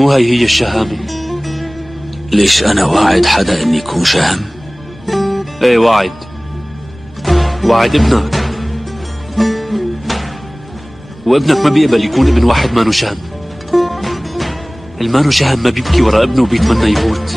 مو هاي هي الشهامة. ليش أنا واعد حدا إني يكون شهم؟ إيه واعد. واعد ابنك. وابنك ما بيقبل يكون ابن واحد مانو شهم. المانو شهم ما بيبكي ورا ابنه وبيتمنى يموت.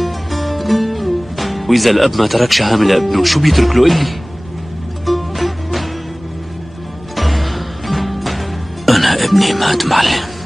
وإذا الأب ما ترك شهامة لابنه شو بيترك له قلي أنا ابني مات معلم.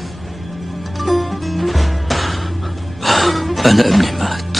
أنا أبني مات.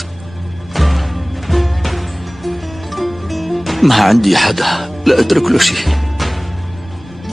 ما عندي حدا لا أترك له شيء.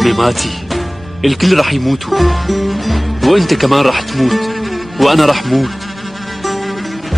ميماتي الكل رح يموتوا. وأنت كمان رح تموت وأنا رح موت.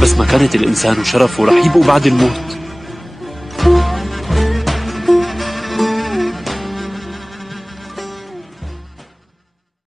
بس مكانة الإنسان وشرفه رح يبقوا بعد الموت.